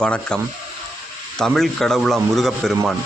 வணக்கம். தமிழ் கடவுளா முருகப்பெருமான்.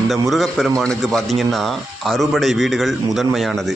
இந்த முருகப்பெருமானுக்கு பார்த்திங்கன்னா அறுபடை வீடுகள் முதன்மையானது.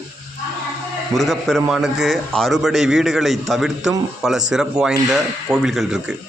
முருகப்பெருமானுக்கு அறுபடை வீடுகளை தவிர்த்தும் பல சிறப்பு வாய்ந்த கோவில்கள் இருக்குது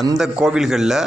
அந்த கோவில்களில்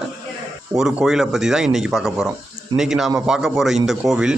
ஒரு கோயிலை பற்றி தான் இன்றைக்கி பார்க்க போகிறோம் இன்றைக்கி நாம் பார்க்க போகிற இந்த கோவில்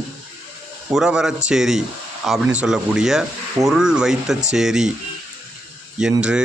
புறவரச்சேரி அப்படின்னு சொல்லக்கூடிய பொருள் வைத்த சேரி என்று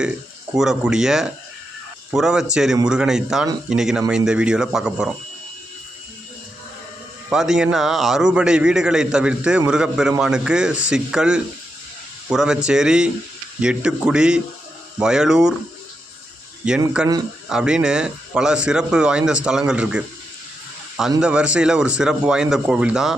கூறக்கூடிய புறவச்சேரி முருகனைத்தான் இன்றைக்கி நம்ம இந்த வீடியோவில் பார்க்க போகிறோம் பார்த்திங்கன்னா அறுபடை வீடுகளை தவிர்த்து முருகப்பெருமானுக்கு சிக்கல் புறவச்சேரி எட்டுக்குடி வயலூர் எண்கண் அப்படின்னு பல சிறப்பு வாய்ந்த ஸ்தலங்கள் இருக்குது அந்த வரிசையில் ஒரு சிறப்பு வாய்ந்த கோவில் தான்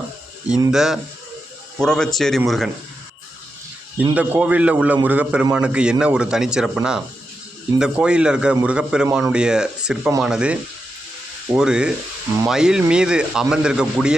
இந்த புறவச்சேரி முருகன். இந்த கோவிலில் உள்ள முருகப்பெருமானுக்கு என்ன ஒரு தனிச்சிறப்புனா இந்த கோயிலில் இருக்க முருகப்பெருமானுடைய சிற்பமானது ஒரு மயில் மீது அமர்ந்திருக்கக்கூடிய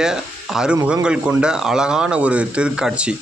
அறுமுகங்கள் கொண்ட அழகான ஒரு திருக்காட்சி.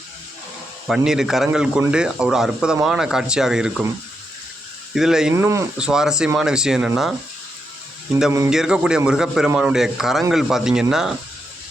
பன்னிரு கரங்கள் கொண்டு ஒரு அற்புதமான காட்சியாக இருக்கும். இதில் இன்னும் சுவாரஸ்யமான விஷயம் என்னென்னா இந்த இங்கே இருக்கக்கூடிய முருகப்பெருமானுடைய கரங்கள் பார்த்திங்கன்னா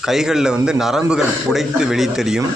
கைகளில் வந்து நரம்புகள் புடைத்து வெளி தெரியும்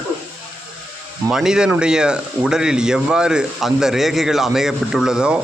மனிதனுடைய உடலில் எவ்வாறு அந்த ரேகைகள் அமைக்கப்பட்டுள்ளதோ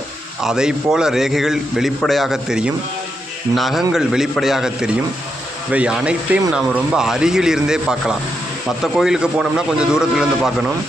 அதை போல ரேகைகள் வெளிப்படையாக தெரியும் நகங்கள் வெளிப்படையாக தெரியும். இவை அனைத்தையும் நாம் ரொம்ப அருகில் இருந்தே பார்க்கலாம். மற்ற கோயிலுக்கு போனோம்னா கொஞ்சம் தூரத்துலேருந்து பார்க்கணும்.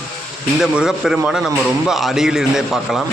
இந்த முருகப்பெருமானை நம்ம ரொம்ப அருகில் இருந்தே பார்க்கலாம்.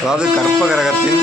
அதாவது கற்பகிரகத்தின்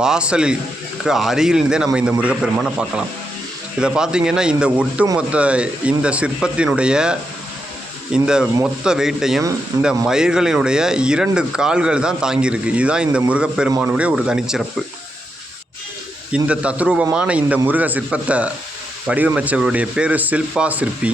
வாசலுக்கு அருகில் இருந்தே நம்ம இந்த முருகப்பெருமானை பார்க்கலாம். இதை பார்த்திங்கன்னா இந்த ஒட்டுமொத்த இந்த சிற்பத்தினுடைய இந்த மொத்த வெயிட்டையும் இந்த மயிர்களினுடைய இரண்டு கால்கள் தான் தாங்கியிருக்கு. இதுதான் இந்த முருகப்பெருமானுடைய ஒரு தனிச்சிறப்பு. இந்த தத்ரூபமான இந்த முருக சிற்பத்தை வடிவமைச்சவருடைய பேர் சில்பா சிற்பி.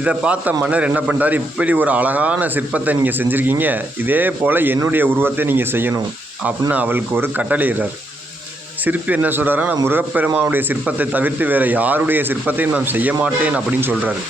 இதை பார்த்த மன்னர் என்ன பண்ணுறாரு இப்படி ஒரு அழகான சிற்பத்தை நீங்கள் செஞ்சுருக்கீங்க. இதே போல் என்னுடைய உருவத்தை நீங்கள் செய்யணும் அப்படின்னு அவளுக்கு ஒரு கட்டளையிடுறார் சிற்பி என்ன சொல்கிறாருன்னா முருகப்பெருமானுடைய சிற்பத்தை தவிர்த்து வேறு யாருடைய சிற்பத்தையும் நான் செய்ய மாட்டேன் அப்படின்னு சொல்கிறாரு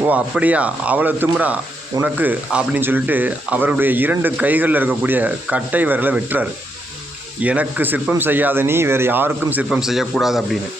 ஓ அப்படியா? அவ்வளோ திமுறா? உனக்கு? அப்படின்னு சொல்லிட்டு அவருடைய இரண்டு கைகளில் இருக்கக்கூடிய கட்டை விரலை வெட்டுறார். எனக்கு சிற்பம் செய்யாத நீ வேறு யாருக்கும் சிற்பம் செய்யக்கூடாது அப்படின்னு.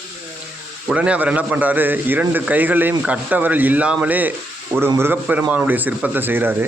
உடனே அவர் என்ன பண்ணுறாரு இரண்டு கைகளையும் கட்ட விரல் இல்லாமலே ஒரு முருகப்பெருமானுடைய சிற்பத்தை செய்கிறாரு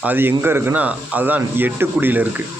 அது எங்கே இருக்குன்னா அதுதான் எட்டுக்குடியில் இருக்குது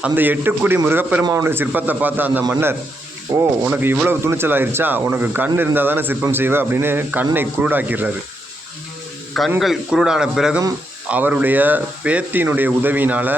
அந்த எட்டுக்குடி முருகப்பெருமானுடைய சிற்பத்தை பார்த்த அந்த மன்னர் ஓ உனக்கு இவ்வளவு துணிச்சல் ஆயிடுச்சா உனக்கு கண் இருந்தால் தானே சிற்பம் செய்வ அப்படின்னு கண்ணை குருடாக்கிறாரு கண்கள் குருடான பிறகும் அவருடைய பேத்தியினுடைய உதவியினால்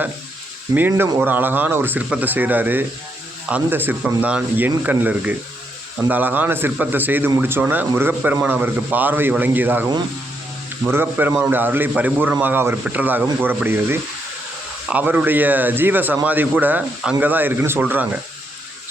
மீண்டும் ஒரு அழகான ஒரு சிற்பத்தை செய்கிறாரு அந்த சிற்பம் தான் என் கண்ணில் இருக்குது அந்த அழகான சிற்பத்தை செய்து முடித்தோன்னே முருகப்பெருமான் அவருக்கு பார்வை வழங்கியதாகவும் முருகப்பெருமானுடைய அருளை பரிபூர்ணமாக அவர் பெற்றதாகவும் கூறப்படுகிறது. அவருடைய ஜீவ சமாதி கூட அங்கே தான் இருக்குதுன்னு சொல்கிறாங்க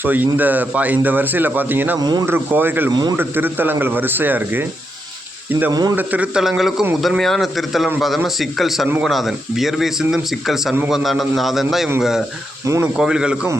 ஸோ இந்த பா இந்த வரிசையில் பார்த்தீங்கன்னா மூன்று கோவைகள் மூன்று திருத்தலங்கள் வரிசையாக இருக்குது இந்த மூன்று திருத்தலங்களுக்கும் முதன்மையான திருத்தலம் பார்த்தோம்னா சிக்கல் சண்முகநாதன். வியர்வை சிந்தும் சிக்கல் சண்முகநாதன் நாதன் தான் இவங்க மூணு கோவில்களுக்கும்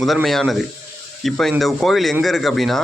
முதன்மையானது. இப்போ இந்த கோவில் எங்கே இருக்குது அப்படின்னா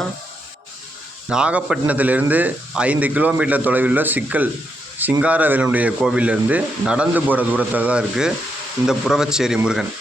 நாகப்பட்டினத்திலிருந்து ஐந்து கிலோமீட்டர் தொலைவில் சிக்கல் சிங்காரவேலனுடைய கோவிலிருந்து நடந்து போகிற தூரத்தில் தான் இருக்குது இந்த புறவச்சேரி முருகன்.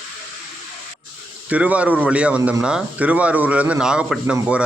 திருவாரூர் வழியாக வந்தோம்னா திருவாரூர்லேருந்து நாகப்பட்டினம் போகிற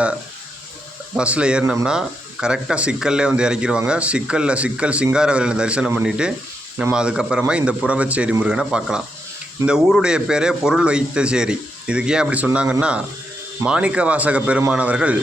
பஸ்ஸில் ஏறினோம்னா கரெக்டாக சிக்கல்லே வந்து இறக்கிடுவாங்க சிக்கலில் சிக்கல் சிங்காரவேலனை தரிசனம் பண்ணிவிட்டு நம்ம அதுக்கப்புறமா இந்த புறவச்சேரி முருகனை பார்க்கலாம். இந்த ஊருடைய பேரே பொருள் வைத்த சேரி. இதுக்கு ஏன் அப்படி சொன்னாங்கன்னா மாணிக்க வாசக பெருமானவர்கள்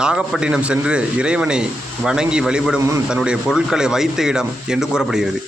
நாகப்பட்டினம் சென்று இறைவனை வணங்கி வழிபடும் முன் தன்னுடைய பொருட்களை வைத்த இடம் என்று கூறப்படுகிறது.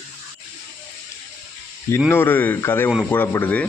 இன்னொரு கதை ஒன்று கூறப்படுது.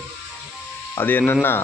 அது என்னென்னா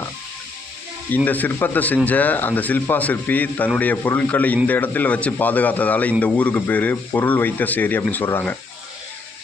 இந்த சிற்பத்தை செஞ்ச அந்த சிற்பா சிற்பி தன்னுடைய பொருட்களை இந்த இடத்துல வச்சு பாதுகாத்ததால் இந்த ஊருக்கு பேர் பொருள் வைத்த சேரி அப்படின்னு சொல்கிறாங்க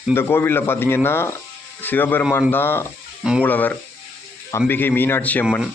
இந்த கோவிலில் பார்த்திங்கன்னா சிவபெருமான் தான் மூலவர் அம்பிகை மீனாட்சி அம்மன்.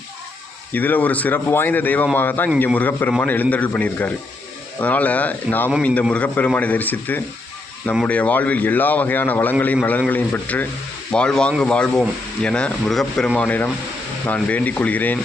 இதில் ஒரு சிறப்பு வாய்ந்த தெய்வமாக தான் இங்கே முருகப்பெருமான் எழுந்தருள் பண்ணியிருக்காரு. அதனால் நாமும் இந்த முருகப்பெருமானை தரிசித்து நம்முடைய வாழ்வில் எல்லா வகையான வளங்களையும் நலன்களையும் பெற்று வாழ்வாங்கு வாழ்வோம் என முருகப்பெருமானிடம் நான் வேண்டிக் கொள்கிறேன்.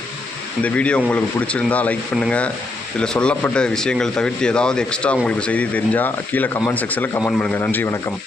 இந்த வீடியோ உங்களுக்கு பிடிச்சிருந்தா லைக் பண்ணுங்கள் இதில் சொல்லப்பட்ட விஷயங்கள் தவிர்த்து ஏதாவது எக்ஸ்ட்ரா உங்களுக்கு செய்தி தெரிஞ்சால் கீழே கமெண்ட் செக்ஷனில் கமெண்ட் பண்ணுங்கள் நன்றி வணக்கம்.